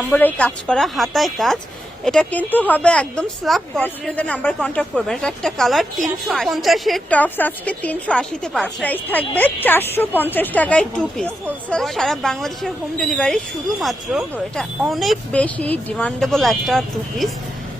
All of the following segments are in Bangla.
এমব্রয়ডারি কাজ করা হাতায় কাজ। এটা কিন্তু হবে একদম স্লাব কস্টুমের নাম্বার কন্ট্যাক্ট করবেন। এটা একটা কালার তিনশো পঞ্চাশের টপস আজকে তিনশো আশিতে পাচ্ছে প্রাইস থাকবে চারশো পঞ্চাশ টাকায় টু পিস হোলসেল সারা বাংলাদেশের হোম ডেলিভারি শুধুমাত্র এটা অনেক বেশি ডিমান্ডেবল একটা টু পিস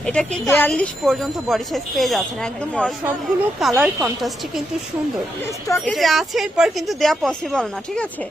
এটা কিন্তু বিয়াল্লিশ পর্যন্ত বডি সাইজ পেয়ে যাচ্ছেন। একদম সবগুলো কালার কন্ট্রাস্টই কিন্তু সুন্দর। স্টকে যা আছে এরপর কিন্তু দেয়া পসিবল না ঠিক আছে?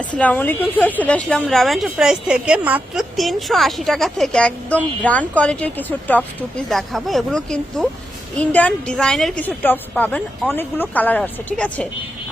আসসালামু আলাইকুম স্যার চলে আসলাম রাভ এন্টারপ্রাইজ থেকে। মাত্র তিনশো আশি টাকা থেকে একদম ব্র্যান্ড কোয়ালিটির কিছু টপস টু পিস দেখাবো। এগুলো কিন্তু ইন্ডিয়ান ডিজাইনের কিছু টপস পাবেন। অনেকগুলো কালার আছে, ঠিক আছে?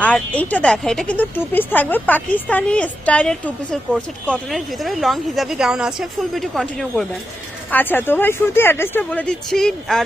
আর এইটা দেখা, এটা কিন্তু টু পিস থাকবে। পাকিস্তানি স্টাইলের টু পিসের কোর্সেট কটনের ভিতরে লং হিজাবি গাউন আছে। ফুল ভিডিও কন্টিনিউ করবেন। আচ্ছা তো ভাই শুরুতে অ্যাড্রেসটা বলে দিচ্ছি।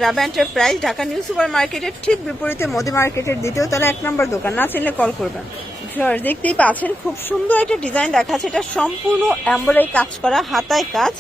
Rav enterprise Dhaka new super মার্কেটের ঠিক বিপরীতে মোদি মার্কেটের দ্বিতীয় তলা এক নম্বর দোকান। না চিনলে কল করবেন। Viewers, দেখতেই পাচ্ছেন খুব সুন্দর একটা ডিজাইন দেখাচ্ছে এটা সম্পূর্ণ এমব্রয়ডারি কাজ করা হাতায় কাজ।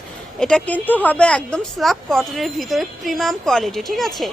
এটা কিন্তু হবে একদম স্লাব কটনের ভিতরে প্রিমিয়াম কোয়ালিটি ঠিক আছে?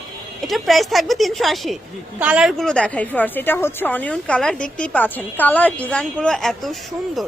এটা প্রাইস থাকবে তিনশো আশি। কালারগুলো দেখাই ফার্স এটা হচ্ছে অনিয়ন কালার দেখতেই পাচ্ছেন। কালার ডিজাইনগুলো এত সুন্দর।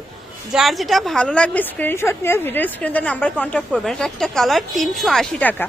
যার যেটা ভালো লাগবে স্ক্রিনশট নিয়ে ভিডিও স্ক্রিনের নাম্বার কন্ট্যাক্ট করবেন। এটা একটা কালার তিনশো আশি টাকা।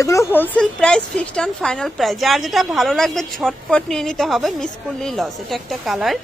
এগুলো wholesale price fixed and final price যার যেটা ভালো লাগবে ঝটপট নিয়ে নিতে হবে মিস করলেই লস এটা একটা কালার।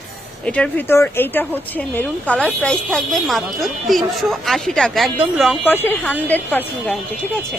এটার ভিতর এইটা হচ্ছে মেরুন কালার প্রাইস থাকবে মাত্র তিনশো আশি টাকা। একদম রং কষের হান্ড্রেড পার্সেন্ট গ্যারান্টি ঠিক আছে?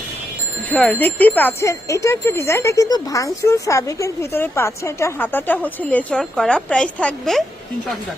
দেখতেই পাচ্ছেন এটা একটা ডিজাইন এটা কিন্তু ভাঙচুর ফ্যাব্রিকের ভিতরে পাচ্ছেন। এটা হাতাটা হচ্ছে লেচর করা প্রাইস থাকবে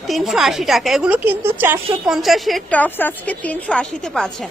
তিনশো আশি টাকা এগুলো কিন্তু চারশো পঞ্চাশের টপস আজকে তিনশো আশিতে পাচ্ছেন।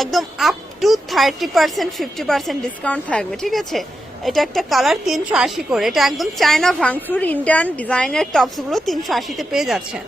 একদম up to thirty percent fifty percent discount থাকবে ঠিক আছে? এটা একটা কালার তিনশো আশি করে। এটা একদম চায়না ভাঙচুর ইন্ডিয়ান ডিজাইনের টপসগুলো তিনশো আশিতে পেয়ে যাচ্ছেন।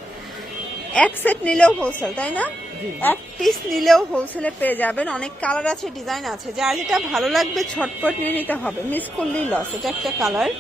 এক সেট নিলেও হোলসেল তাই না? এক পিস নিলেও হোলসেলে পেয়ে যাবেন। অনেক কালার আছে ডিজাইন আছে। যার যেটা ভালো লাগবে ছটপট নিয়ে নিতে হবে। মিস করলেই লস এটা একটা কালার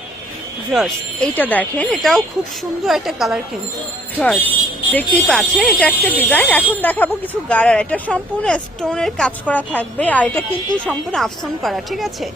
জর্জ এইটা দেখেন। এটাও খুব সুন্দর একটা কালার কিন্তু জর্জ দেখতেই পাচ্ছেন? এটা একটা ডিজাইন এখন দেখাবো কিছু গাড়ার এটা সম্পূর্ণ স্টোনের কাজ করা থাকবে। আর এটা কিন্তু সম্পূর্ণ আফসন করা ঠিক আছে?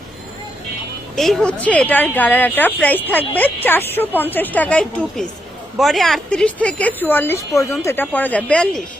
এই হচ্ছে এটার গাড়ারাটা। প্রাইস থাকবে চারশো পঞ্চাশ টাকায় টু পিস বডি আটত্রিশ থেকে চুয়াল্লিশ পর্যন্ত এটা পরা যায়। বিয়াল্লিশ?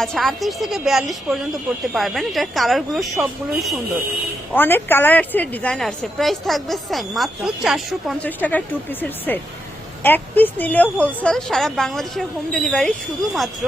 আচ্ছা আটত্রিশ থেকে বিয়াল্লিশ পর্যন্ত পড়তে পারবেন। এটার কালারগুলো সবগুলোই সুন্দর। অনেক কালার আছে ডিজাইন আছে প্রাইস থাকবে সেম মাত্র চারশো পঞ্চাশ টাকার টু পিসের সেট এক পিস নিলেও হোলসেল সারা বাংলাদেশের হোম ডেলিভারি শুধুমাত্র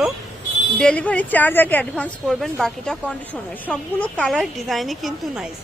ডেলিভারি চার্জ আগে অ্যাডভান্স করবেন, বাকিটা কন্ডিশনের সবগুলো কালার ডিজাইনই কিন্তু নাইস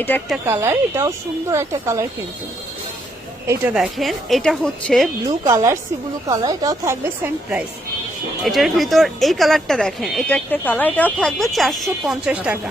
এটা একটা কালার, এটাও সুন্দর একটা কালার কিন্তু। এটা দেখেন, এটা হচ্ছে blue colour sea blue colour এটাও থাকবে সেম প্রাইস এটার ভিতর এই কালারটা দেখেন, এটা একটা কালার, এটাও থাকবে চারশো পঞ্চাশ টাকা।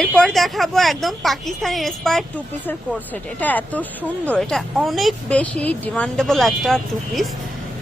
এরপর দেখাবো একদম পাকিস্তানি ইন্সপায়ার টু পিসের কোর্সেট এটা এত সুন্দর, এটা অনেক বেশি ডিমান্ডেবল একটা টু পিস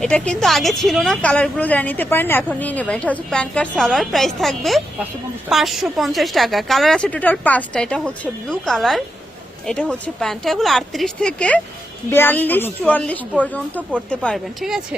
এটা কিন্তু আগে ছিল না কালারগুলো যারা নিতে পারেন এখন নিয়ে নেবেন। এটা হচ্ছে প্যান কার্ড সালোয়ার প্রাইস থাকবে পাঁচশো পঞ্চাশ টাকা। কালার আছে টোটাল পাঁচটা এটা হচ্ছে ব্লু কালার এটা হচ্ছে প্যান্টটা এগুলো আটত্রিশ থেকে বিয়াল্লিশ চুয়াল্লিশ পর্যন্ত পড়তে পারবেন ঠিক আছে?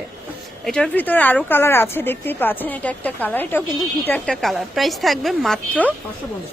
এটার ভিতরে আরও কালার আছে দেখতেই পাচ্ছেন এটা একটা কালার এটাও কিন্তু হিট একটা কালার প্রাইস থাকবে মাত্র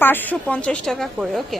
পাঁচশো পঞ্চাশ। টাকা করে ওকে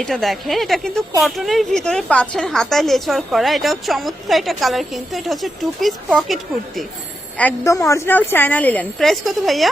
এটা দেখেন এটা কিন্তু কটনের ভিতরে পাচ্ছেন হাতায় লেচর করা। এটাও চমৎকার একটা কালার কিন্তু এটা হচ্ছে টু পিস পকেট কুর্তি। একদম অরিজিনাল চায়না লিলেন প্রাইস কত ভাইয়া?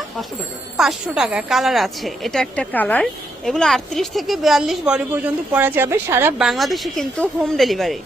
পাঁচশো টাকা। কালার আছে। এটা একটা কালার এগুলো আটত্রিশ থেকে বিয়াল্লিশ বডি পর্যন্ত পরা যাবে সারা বাংলাদেশে কিন্তু হোম ডেলিভারি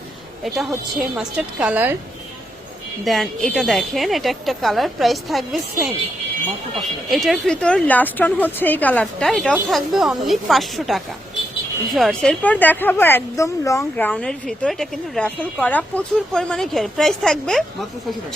এটা হচ্ছে মাস্টার্ড কালার দেন এটা দেখেন এটা একটা কালার প্রাইস থাকবে সেম এটার ভিতর লাস্ট অন হচ্ছে এই কালারটা এটাও থাকবে অনলি পাঁচশো টাকা। জর্জ এরপর দেখাবো একদম লং গ্রাউন্ডের ভিতর। এটা কিন্তু র্যাফেল করা প্রচুর পরিমাণে ঘের। প্রাইস থাকবে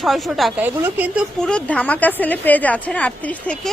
ছয়শো টাকা। এগুলো কিন্তু পুরো ধামাকা সেলে পেয়ে যাচ্ছেন আটত্রিশ থেকে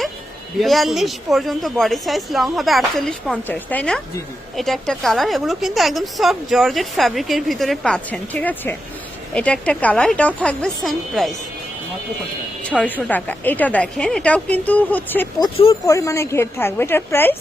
বিয়াল্লিশ পর্যন্ত। বডি সাইজ লং হবে আটচল্লিশ পঞ্চাশ তাই না? এটা একটা কালার এগুলো কিন্তু একদম সব জর্জেট ফ্যাব্রিকের ভিতরে পাচ্ছেন ঠিক আছে? এটা একটা কালার এটাও থাকবে সেম প্রাইস ছয়শো টাকা। এটা দেখেন এটাও কিন্তু হচ্ছে প্রচুর পরিমাণে ঘের থাকবে। এটার প্রাইস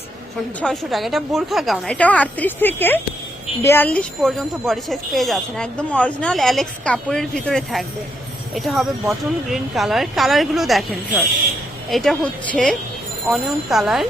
ছয়শো টাকা। এটা বোরখা গাউন। এটাও আটত্রিশ থেকে বিয়াল্লিশ পর্যন্ত বডি সাইজ পেয়ে যাচ্ছেন। একদম অরিজিনাল অ্যালেক্স কাপড়ের ভিতরে থাকবে। এটা হবে বটল গ্রিন কালার কালারগুলো দেখেন সর এটা হচ্ছে অনিয়ন কালার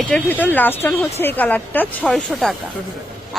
এটার ভিতর লাস্ট হচ্ছে এই কালারটা ছয়শো টাকা।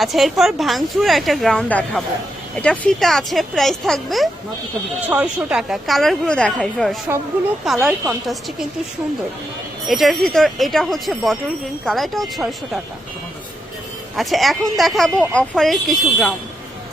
আচ্ছা এরপর ভাঙচুর একটা গ্রাউন্ড দেখাবো। এটা ফিতা আছে প্রাইস থাকবে ছয়শো টাকা। কালারগুলো দেখাই সবগুলো কালার কন্ট্রাস্টে কিন্তু সুন্দর। এটার ভিতর, এটা হচ্ছে বটল গ্রিন কালার এটাও ছয়শো টাকা। আচ্ছা এখন দেখাবো অফারের কিছু গাউন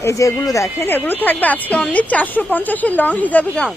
এই যেগুলো দেখেন, এগুলো থাকবে আজকে অনলি চারশো পঞ্চাশের লং হিসাবে টাকা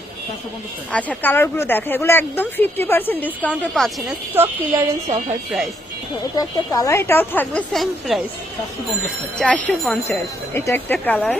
আচ্ছা কালারগুলো দেখা এগুলো একদম ফিফটি পার্সেন্ট ডিসকাউন্টে পাচ্ছেন স্টক ক্লিয়ারেন্স অফার প্রাইস এটা একটা কালার এটাও থাকবে সেম প্রাইস চারশো পঞ্চাশ, এটা একটা কালার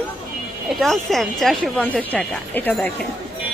এটাও সেম চারশো পঞ্চাশ টাকা, এটা দেখেন।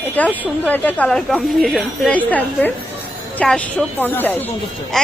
এটাও সুন্দর একটা কালার কম্বিনেশন প্রাইস থাকবে চারশো পঞ্চাশ।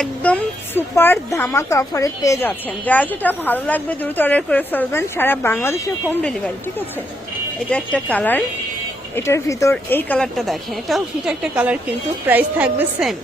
একদম সুপার ধামাকা অফারে পেয়ে যাচ্ছেন। যা যেটা ভালো লাগবে, দ্রুত অর্ডার করে ফেলবেন সারা বাংলাদেশের হোম ডেলিভারি ঠিক আছে? এটা একটা কালার এটার ভিতর এই কালারটা দেখেন। এটাও হিট একটা কালার কিন্তু প্রাইস থাকবে সেম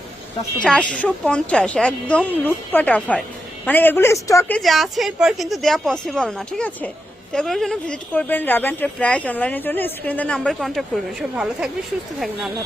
চারশো পঞ্চাশ, একদম লুটপাট অফার মানে এগুলো স্টকে যা আছে এরপর কিন্তু দেওয়া পসিবল না, ঠিক আছে? তো এগুলোর জন্য ভিজিট করবেন রাবেন্টের প্রাইস অনলাইনের জন্য স্ক্রিনের নাম্বার কন্ট্যাক্ট করবেন। সব ভালো থাকবে সুস্থ থাকবেন। আল্লাহ